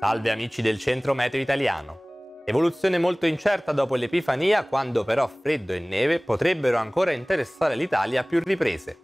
Salve amici del centro meteo italiano. Evoluzione molto incerta dopo l'Epifania, quando però freddo e neve potrebbero ancora interessare l'Italia a più riprese.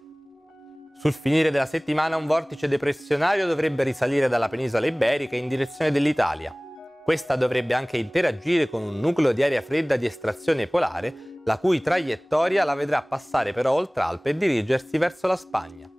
Sul finire della settimana un vortice depressionario dovrebbe risalire dalla penisola iberica in direzione dell'Italia. Questa dovrebbe anche interagire con un nucleo di aria fredda di estrazione polare, la cui traiettoria la vedrà passare però oltre Alpe e dirigersi verso la Spagna.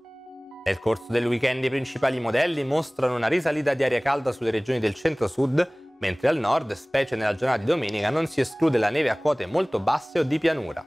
Nel corso del weekend i principali modelli mostrano una risalita di aria calda sulle regioni del centro-sud, mentre al nord, specie nella giornata di domenica, non si esclude la neve a quote molto basse o di pianura.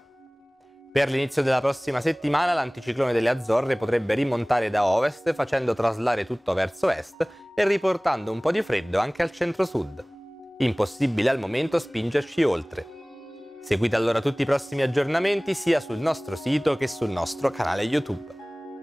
Per l'inizio della prossima settimana l'anticiclone delle Azzorre potrebbe rimontare da ovest facendo traslare tutto verso est e riportando un po' di freddo anche al centro-sud. Impossibile al momento spingerci oltre. Seguite allora tutti i prossimi aggiornamenti sia sul nostro sito che sul nostro canale YouTube.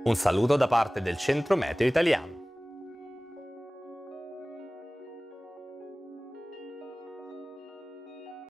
Un saluto da parte del Centro Meteo Italiano.